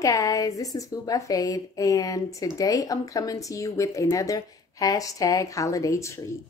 guys, this is Food by Faith, and today I'm coming to you with another hashtag holiday treat.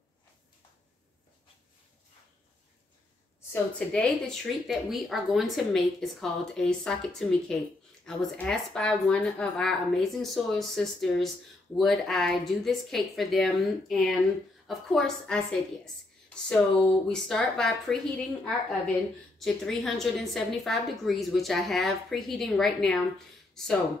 So today the treat that we are going to make is called a Sock It To Me cake. I was asked by one of our amazing soil sisters, would I do this cake for them? And of course I said yes. So we start by preheating our oven to 375 degrees, which I have preheating right now. So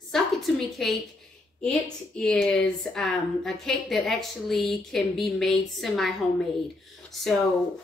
suck Sock It To Me cake, it is um, a cake that actually can be made semi-homemade. So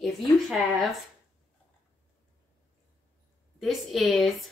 if you have, this is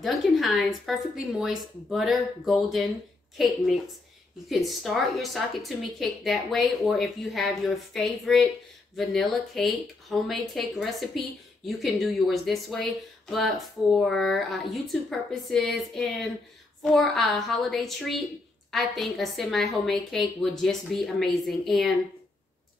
Duncan Hines Perfectly Moist Butter Golden Cake Mix. You can start your Sock It To Me cake that way, or if you have your favorite vanilla cake, homemade cake recipe, you can do yours this way. But for uh, YouTube purposes and for a holiday treat, I think a semi-homemade cake would just be amazing. And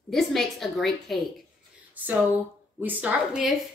this makes a great cake. So we start with,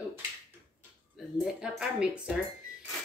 oh, lit up our mixer.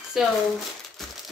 So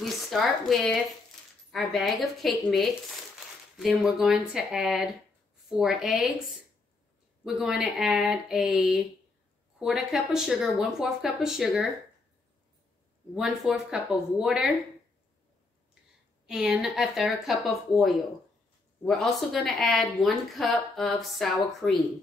we start with our bag of cake mix. Then we're going to add four eggs. We're going to add a quarter cup of sugar, one fourth cup of sugar, one fourth cup of water, and a third cup of oil. We're also going to add one cup of sour cream.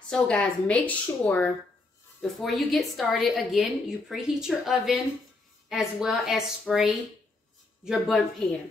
So guys, make sure before you get started, again, you preheat your oven as well as spray your Bundt pan.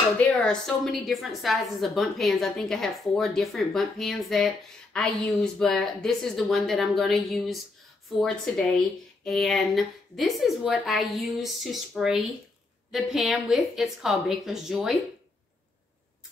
So there are so many different sizes of Bundt pans. I think I have four different Bundt pans that I use, but this is the one that I'm going to use for today. And this is what I use to spray the pan with. It's called Baker's Joy.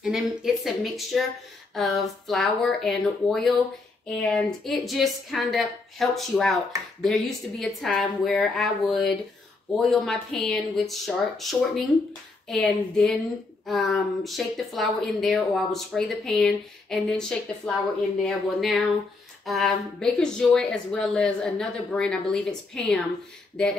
And then it's a mixture of flour and oil and it just kind of helps you out. There used to be a time where I would oil my pan with short, shortening and then um, shake the flour in there or I would spray the pan and then shake the flour in there. Well, now um, Baker's Joy as well as another brand, I believe it's Pam, that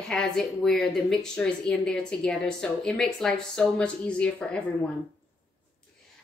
has it where the mixture is in there together. So it makes life so much easier for everyone.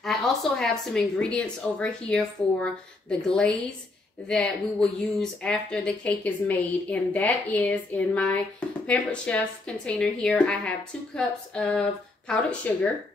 I also have some ingredients over here for the glaze that we will use after the cake is made. And that is in my Pampered Chef container here. I have two cups of powdered sugar.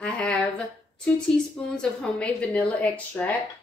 I have two teaspoons of homemade vanilla extract.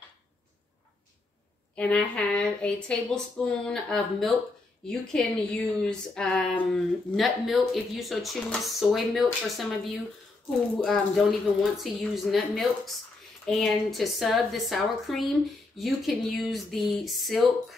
And I have a tablespoon of milk. You can use um, nut milk if you so choose, soy milk for some of you who um, don't even want to use nut milks. And to sub the sour cream, you can use the Silk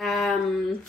um,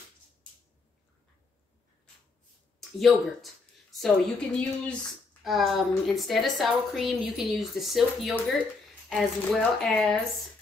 yogurt. So you can use, um, instead of sour cream, you can use the Silk yogurt as well as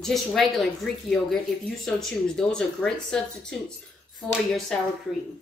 just regular Greek yogurt if you so choose. Those are great substitutes for your sour cream.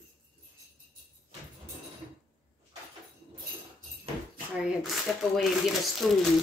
Sorry, I had to step away and get a spoon.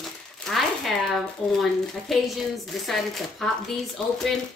I have on occasions decided to pop these open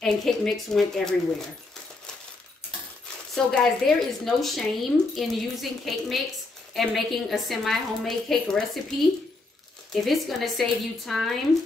and cake mix went everywhere. So guys, there is no shame in using cake mix and making a semi-homemade cake recipe. If it's going to save you time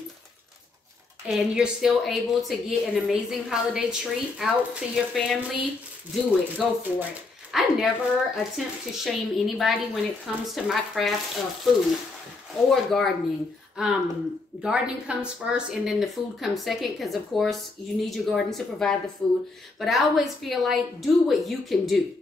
and you're still able to get an amazing holiday treat out to your family, do it. Go for it. I never attempt to shame anybody when it comes to my craft of food or gardening. Um, gardening comes first and then the food comes second because of course you need your garden to provide the food. But I always feel like do what you can do.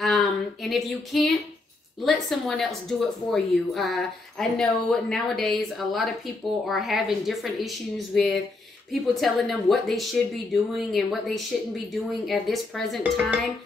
Um, and if you can't, let someone else do it for you. Uh, I know nowadays a lot of people are having different issues with people telling them what they should be doing and what they shouldn't be doing at this present time.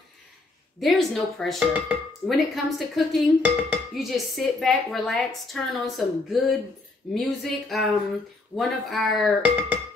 There's no pressure. When it comes to cooking, you just sit back, relax, turn on some good music. Um, one of our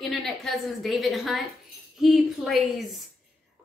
internet cousins, David Hunt, he plays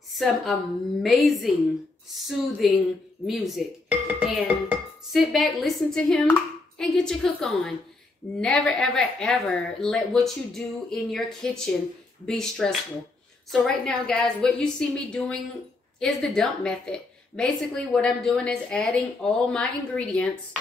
some amazing, soothing music. And sit back, listen to him, and get your cook on. Never, ever, ever let what you do in your kitchen be stressful. So right now, guys, what you see me doing is the dump method. Basically, what I'm doing is adding all my ingredients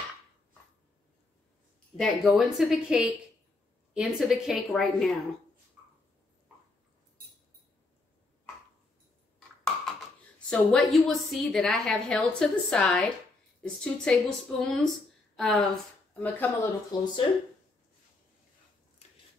that go into the cake, into the cake right now. So what you will see that I have held to the side is two tablespoons of, I'm going to come a little closer,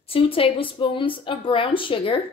two tablespoons of brown sugar.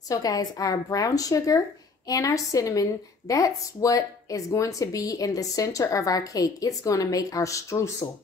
So guys, our brown sugar and our cinnamon, that's what is going to be in the center of our cake. It's going to make our streusel.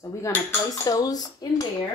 So we're going to place those in there.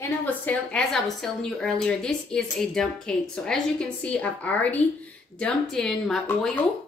And I was tell as I was telling you earlier, this is a dump cake. So as you can see, I've already dumped in my oil.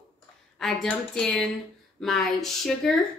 I dumped in my sugar.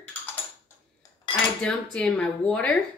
I dumped in my water.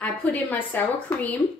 I put in my sour cream.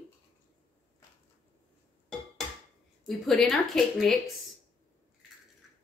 We put in our cake mix.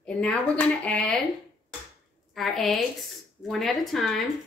And now we're going to add our eggs one at a time,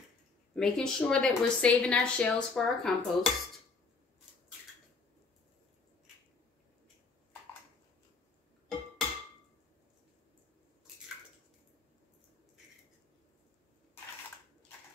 making sure that we're saving our shells for our compost.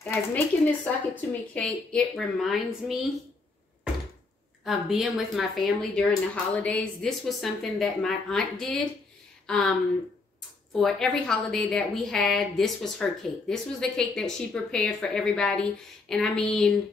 Guys, making this Sock It To Me cake, it reminds me of being with my family during the holidays. This was something that my aunt did. Um, for every holiday that we had, this was her cake. This was the cake that she prepared for everybody. And I mean,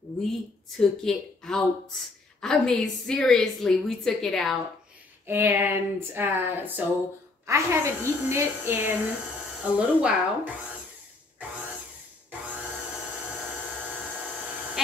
we took it out. I mean, seriously, we took it out. And uh, so I haven't eaten it in a little while.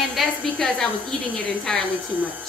And that's because I was eating it entirely too much.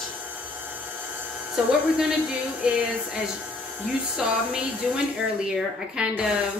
So what we're going to do is, as you saw me doing earlier, I kind of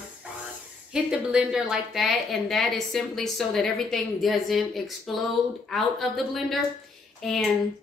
hit the blender like that. And that is simply so that everything doesn't explode out of the blender. And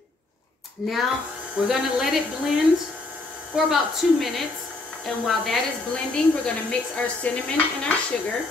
now we're going to let it blend for about two minutes. And while that is blending, we're going to mix our cinnamon and our sugar.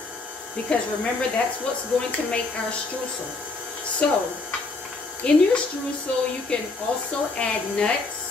Because remember, that's what's going to make our streusel. So, in your streusel, you can also add nuts.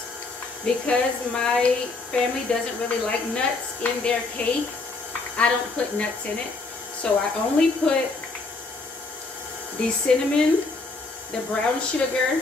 Because my family doesn't really like nuts in their cake, I don't put nuts in it. So I only put the cinnamon, the brown sugar,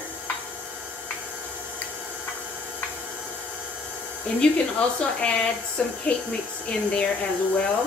and you can also add some cake mix in there as well.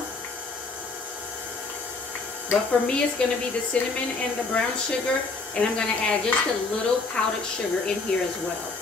But for me, it's going to be the cinnamon and the brown sugar. And I'm going to add just a little powdered sugar in here as well.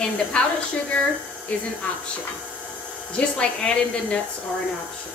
And the powdered sugar is an option. Just like adding the nuts are an option.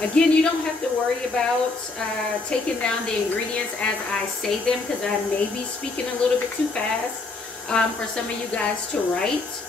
Again, you don't have to worry about uh, taking down the ingredients as I say them because I may be speaking a little bit too fast um, for some of you guys to write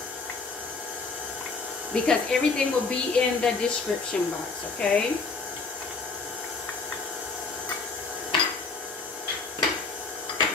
because everything will be in the description box, okay?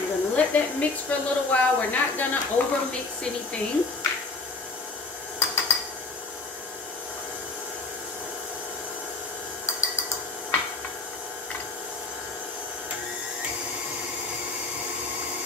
We're going to let that mix for a little while. We're not going to over mix anything.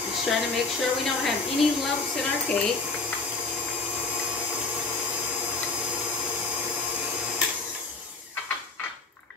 Just trying to make sure we don't have any lumps in our cake.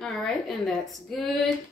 All right, and that's good.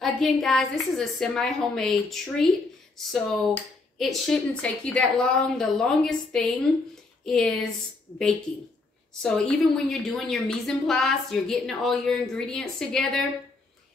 Again, guys, this is a semi-homemade treat, so it shouldn't take you that long. The longest thing is baking. So even when you're doing your mise en place, you're getting all your ingredients together,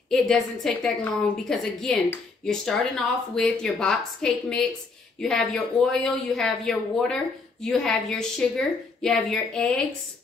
it doesn't take that long because again, you're starting off with your box cake mix. You have your oil, you have your water, you have your sugar, you have your eggs,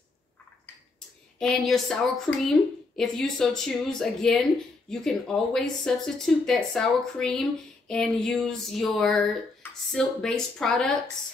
and your sour cream if you so choose. Again, you can always substitute that sour cream and use your silk-based products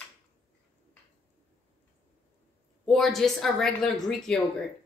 or just a regular Greek yogurt.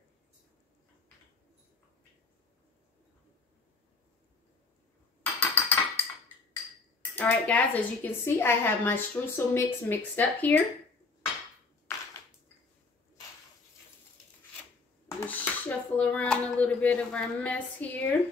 All right, guys, as you can see, I have my streusel mix mixed up here. Just shuffle around a little bit of our mess here.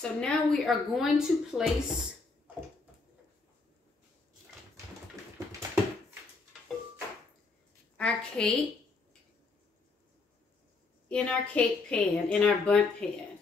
So now we are going to place our cake in our cake pan, in our Bundt pan.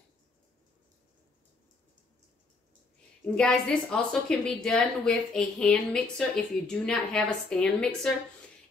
And guys, this also can be done with a hand mixer if you do not have a stand mixer.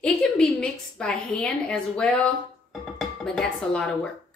It can be mixed by hand as well, but that's a lot of work.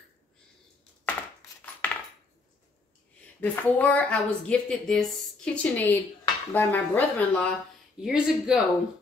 Before I was gifted this KitchenAid by my brother-in-law years ago,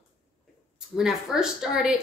when I first started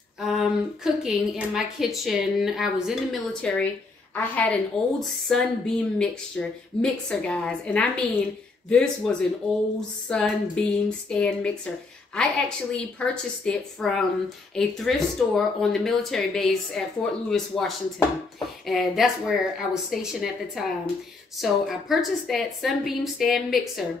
um, cooking in my kitchen. I was in the military. I had an old Sunbeam mixture, mixer, guys. And I mean, this was an old Sunbeam stand mixer. I actually purchased it from a thrift store on the military base at Fort Lewis, Washington. And that's where I was stationed at the time. So I purchased that Sunbeam stand mixer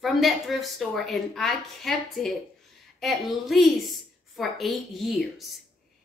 from that thrift store and I kept it at least for eight years.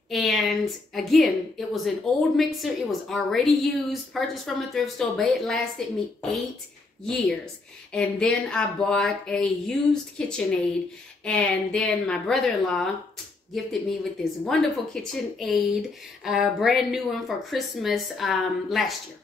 And again, it was an old mixer. It was already used, purchased from a thrift store, but it lasted me eight years. And then I bought a used KitchenAid. And then my brother-in-law gifted me with this wonderful KitchenAid, uh, brand new one for Christmas um, last year.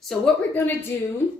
So what we're going to do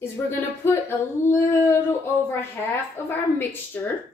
is we're going to put a little over half of our mixture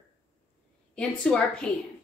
into our pan.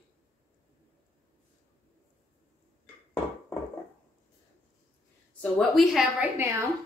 So what we have right now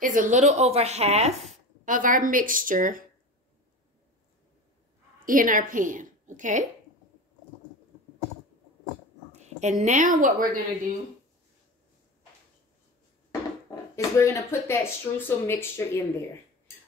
is a little over half of our mixture in our pan, okay? And now what we're going to do is we're going to put that streusel mixture in there.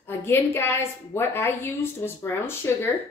Again, guys, what I used was brown sugar,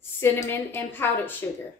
cinnamon, and powdered sugar.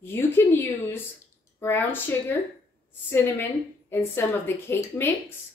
You can use brown sugar, cinnamon, and some of the cake mix,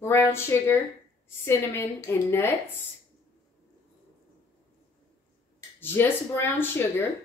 brown sugar, cinnamon, and nuts, just brown sugar,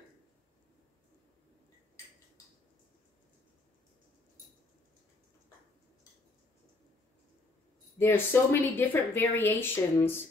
There are so many different variations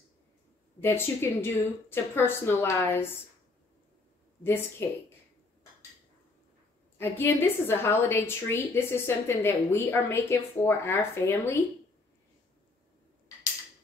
that you can do to personalize this cake. Again, this is a holiday treat. This is something that we are making for our family.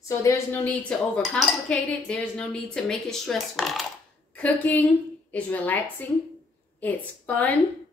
So there's no need to overcomplicate it. There's no need to make it stressful. Cooking is relaxing. It's fun.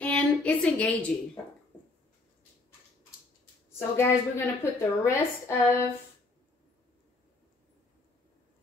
And it's engaging. So guys, we're going to put the rest of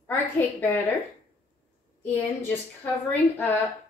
our cake batter in, just covering up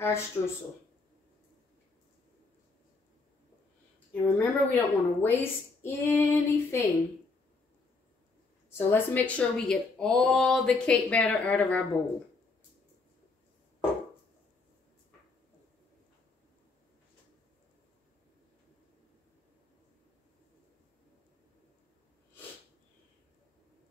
our streusel. And remember, we don't want to waste anything. So let's make sure we get all the cake batter out of our bowl.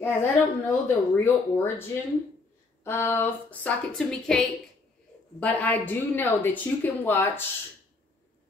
Guys, I don't know the real origin of Sock It To Me cake, but I do know that you can watch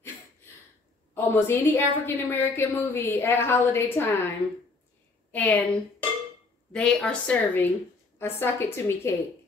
almost any African-American movie at holiday time and they are serving a Sock It To Me cake.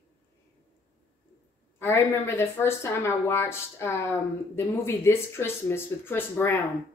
I remember the first time I watched um, the movie This Christmas with Chris Brown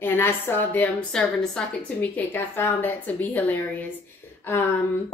and I saw them serving the Sock It To Me cake. I found that to be hilarious. Um,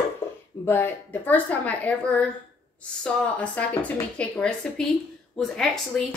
but the first time I ever saw a It To Me cake recipe was actually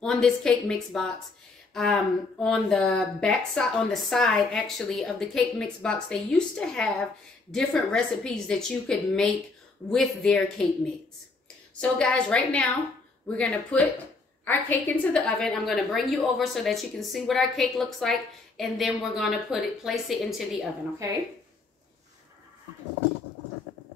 on this cake mix box. Um, on the back side, on the side actually of the cake mix box, they used to have different recipes that you could make with their cake mix. So guys, right now, we're going to put our cake into the oven. I'm going to bring you over so that you can see what our cake looks like and then we're going to put it, place it into the oven, okay?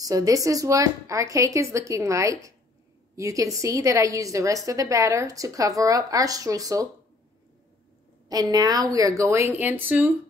So this is what our cake is looking like. You can see that I used the rest of the batter to cover up our streusel. And now we are going into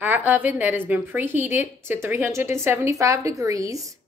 our oven that has been preheated to 375 degrees.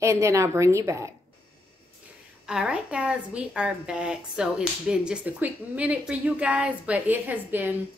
And then I'll bring you back. All right, guys, we are back. So it's been just a quick minute for you guys, but it has been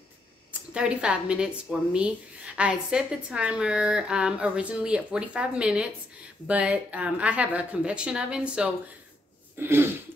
35 minutes for me. I set the timer um, originally at 45 minutes, but um, I have a convection oven, so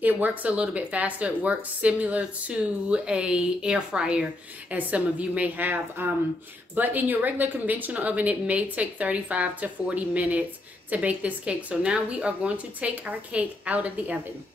it works a little bit faster. It works similar to a air fryer, as some of you may have. Um, but in your regular conventional oven, it may take 35 to 40 minutes to bake this cake. So now we are going to take our cake out of the oven.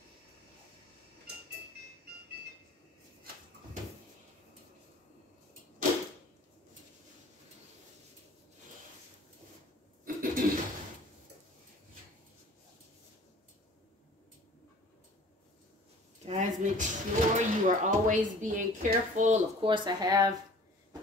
Always being careful. Of course, I have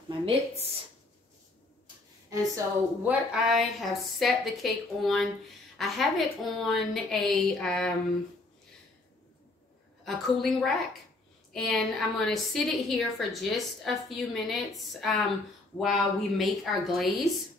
my mitts. And so what I have set the cake on, I have it on a, um, a cooling rack. And I'm going to sit it here for just a few minutes um, while we make our glaze.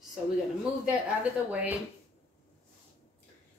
So we're going to move that out of the way.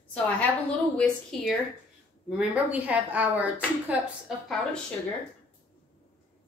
So I have a little whisk here. Remember, we have our two cups of powdered sugar.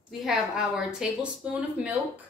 We have our tablespoon of milk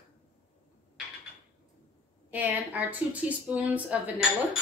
and our two teaspoons of vanilla.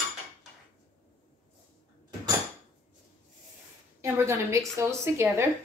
And we're going to mix those together.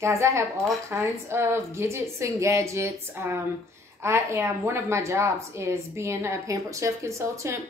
Guys, I have all kinds of gadgets and gadgets. Um, I am, one of my jobs is being a Pampered Chef consultant.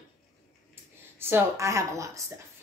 So I have a lot of stuff.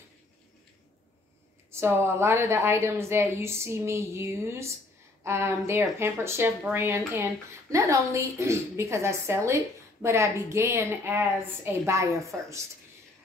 So a lot of the items that you see me use, um, they are Pampered Chef brand. And not only because I sell it, but I began as a buyer first.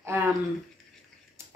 Um,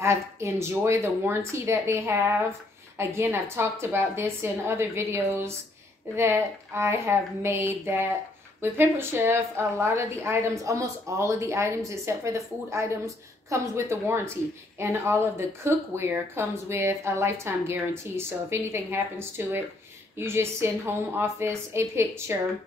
I enjoy the warranty that they have. Again, I've talked about this in other videos that I have made that with Pampered Chef, a lot of the items, almost all of the items except for the food items, comes with a warranty. And all of the cookware comes with a lifetime guarantee. So if anything happens to it, you just send home office a picture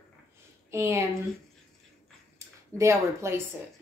and they'll replace it.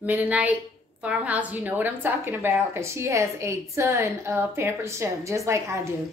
Mennonite Farmhouse, you know what I'm talking about because she has a ton of Pampered Chef, just like I do.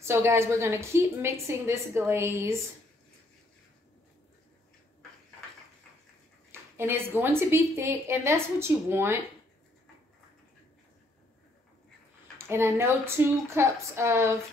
So guys, we're going to keep mixing this glaze and it's going to be thick and that's what you want. And I know two cups of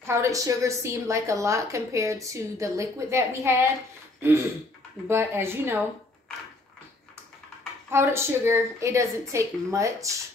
powdered sugar seemed like a lot compared to the liquid that we had. Mm-hmm. But as you know powdered sugar it doesn't take much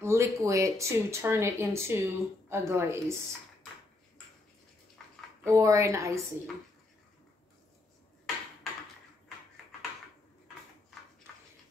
liquid to turn it into a glaze or an icing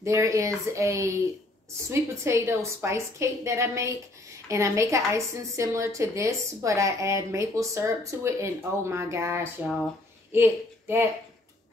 There is a sweet potato spice cake that I make. And I make an icing similar to this, but I add maple syrup to it. And oh my gosh, y'all. It, that,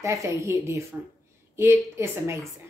that thing hit different. It is amazing.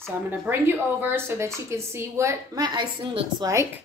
So I'm going to bring you over so that you can see what my icing looks like.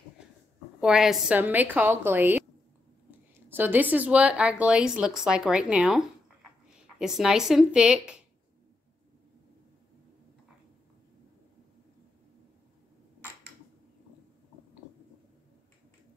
Or as some may call glaze. So this is what our glaze looks like right now. It's nice and thick.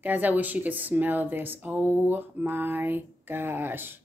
Guys, I wish you could smell this. Oh my gosh.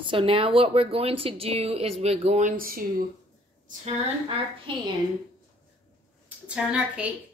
So now what we're going to do is we're going to turn our pan, turn our cake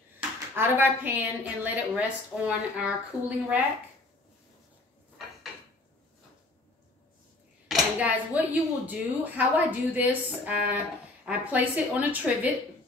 out of our pan and let it rest on our cooling rack. And guys, what you will do, how I do this, uh, I place it on a trivet.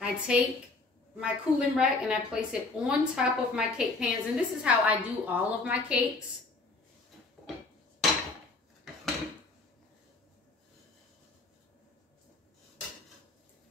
I take my cooling rack and I place it on top of my cake pans. And this is how I do all of my cakes.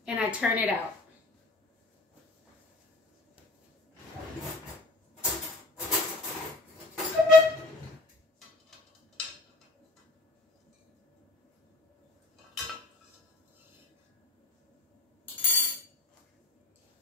And I turn it out.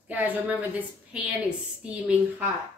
Guys, remember this pan is steaming hot.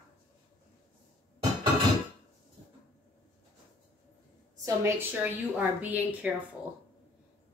So make sure you are being careful.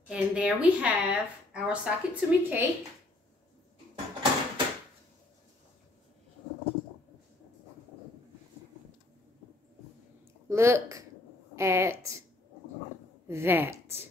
And there we have our Sock It To Me cake. Look at that.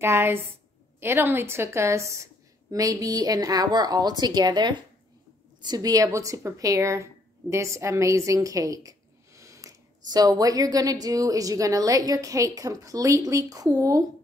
Guys, it only took us maybe an hour altogether to be able to prepare this amazing cake. So what you're going to do is you're going to let your cake completely cool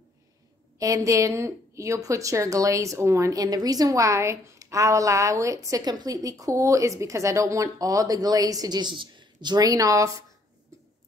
and then you'll put your glaze on. And the reason why I'll allow it to completely cool is because I don't want all the glaze to just drain off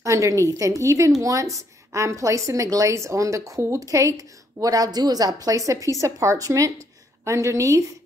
underneath. And even once I'm placing the glaze on the cooled cake, what I'll do is I'll place a piece of parchment underneath.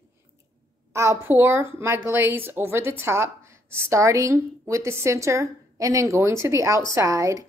I'll pour my glaze over the top, starting with the center and then going to the outside.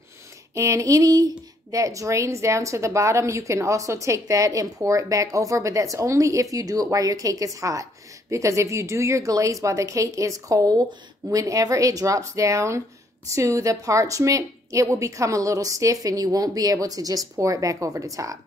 And any that drains down to the bottom, you can also take that and pour it back over, but that's only if you do it while your cake is hot. Because if you do your glaze while the cake is cold, whenever it drops down to the parchment, it will become a little stiff and you won't be able to just pour it back over the top.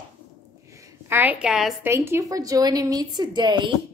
All right, guys, thank you for joining me today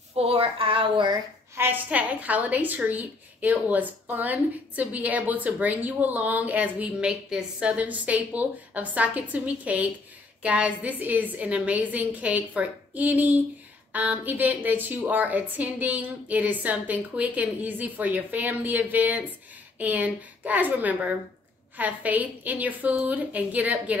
for our hashtag holiday treat. It was fun to be able to bring you along as we make this southern staple of Sock It To Me cake. Guys, this is an amazing cake for any um, event that you are attending. It is something quick and easy for your family events. And guys, remember, have faith in your food, and get up, get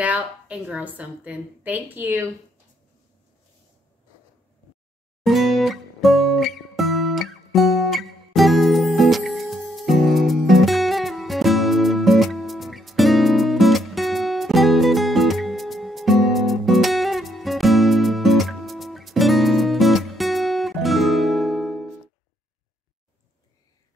out, and grow something. Thank you.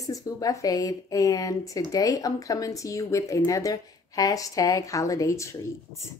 This is Food by Faith, and today I'm coming to you with another hashtag holiday treat.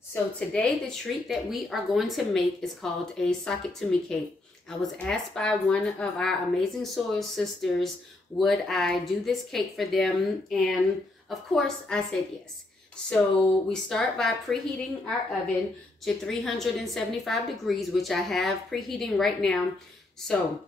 So today the treat that we are going to make is called a Sock It To Me cake. I was asked by one of our amazing soil sisters, would I do this cake for them? And of course I said yes. So we start by preheating our oven to 375 degrees, which I have preheating right now. So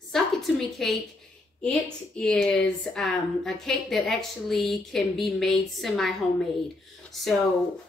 Sock It To Me cake, it is um, a cake that actually can be made semi-homemade. So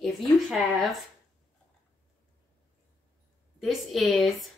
if you have, this is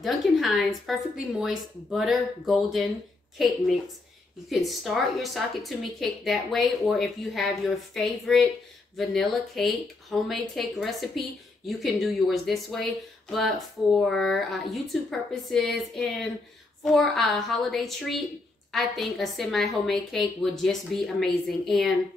Duncan Hines Perfectly Moist Butter Golden Cake Mix. You can start your Sock It To Me cake that way, or if you have your favorite vanilla cake, homemade cake recipe, you can do yours this way. But for uh, YouTube purposes and for a holiday treat, I think a semi-homemade cake would just be amazing. And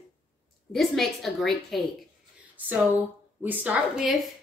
this makes a great cake. So we start with,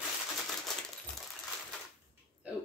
oh,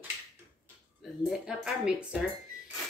lit up our mixer.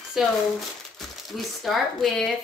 So we start with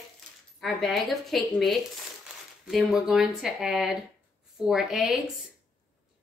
our bag of cake mix. Then we're going to add four eggs.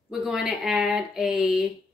We're going to add a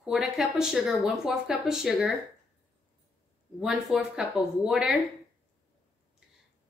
quarter cup of sugar, one fourth cup of sugar, one fourth cup of water,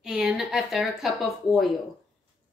and a third cup of oil.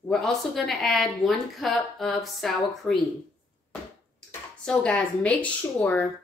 We're also going to add one cup of sour cream. So guys, make sure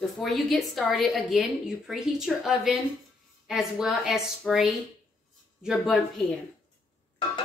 before you get started, again, you preheat your oven as well as spray your Bundt pan.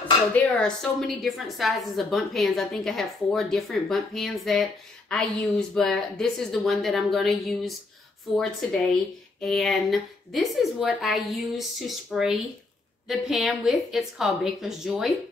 So there are so many different sizes of Bundt pans. I think I have four different Bundt pans that I use, but this is the one that I'm going to use for today. And this is what I use to spray the pan with. It's called Baker's Joy.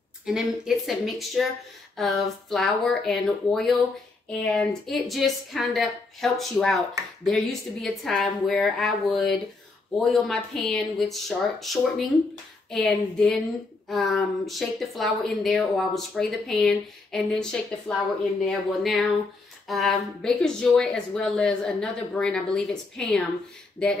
And then it's a mixture of flour and oil and it just kind of helps you out. There used to be a time where I would oil my pan with short, shortening and then um, shake the flour in there or I would spray the pan and then shake the flour in there. Well, now um, Baker's Joy as well as another brand, I believe it's Pam, that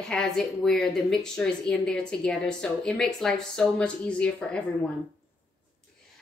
has it where the mixture is in there together. So it makes life so much easier for everyone.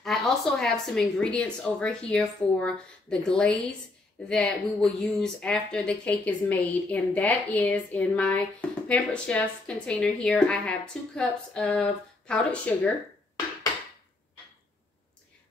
I also have some ingredients over here for the glaze that we will use after the cake is made. And that is in my Pampered Chef container here. I have two cups of powdered sugar.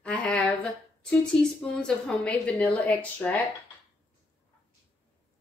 I have two teaspoons of homemade vanilla extract.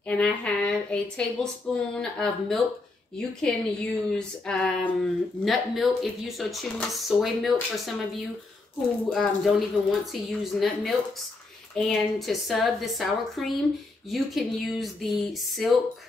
And I have a tablespoon of milk. You can use um, nut milk if you so choose, soy milk for some of you who um, don't even want to use nut milks. And to sub the sour cream, you can use the silk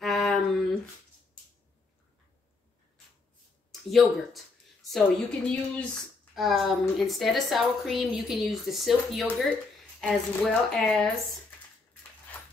um, yogurt. So you can use, um, instead of sour cream, you can use the silk yogurt as well as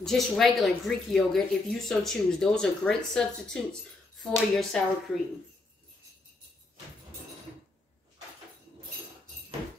just regular Greek yogurt if you so choose. Those are great substitutes for your sour cream.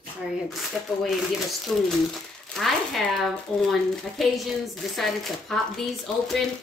Sorry, I had to step away and get a spoon. I have on occasions decided to pop these open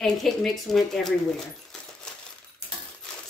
and cake mix went everywhere.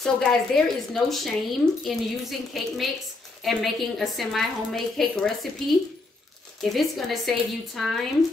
So guys, there is no shame in using cake mix and making a semi-homemade cake recipe. If it's going to save you time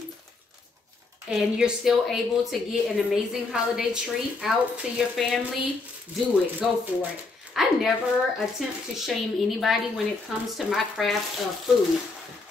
and you're still able to get an amazing holiday treat out to your family, do it. Go for it. I never attempt to shame anybody when it comes to my craft of food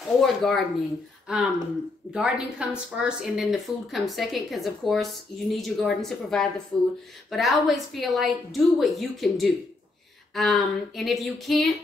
or gardening. Um, gardening comes first and then the food comes second because of course you need your garden to provide the food. But I always feel like do what you can do. Um, and if you can't,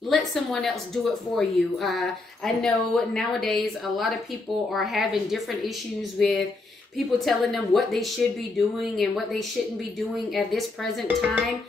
let someone else do it for you. Uh, I know nowadays a lot of people are having different issues with people telling them what they should be doing and what they shouldn't be doing at this present time.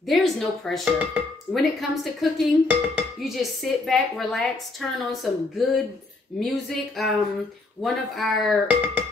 There's no pressure. When it comes to cooking, you just sit back, relax, turn on some good music. Um, one of our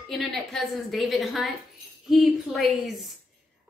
internet cousins, David Hunt, he plays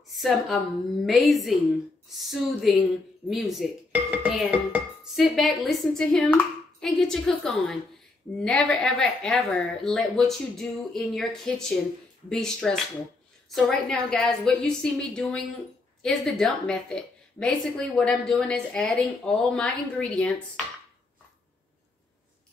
some amazing, soothing music. And sit back, listen to him, and get your cook on. Never, ever, ever let what you do in your kitchen be stressful. So right now, guys, what you see me doing is the dump method. Basically, what I'm doing is adding all my ingredients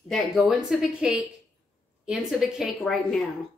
that go into the cake, into the cake right now.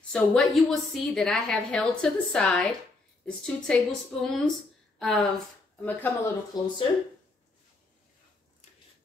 So what you will see that I have held to the side is two tablespoons of, I'm to come a little closer,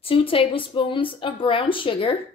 two tablespoons of brown sugar,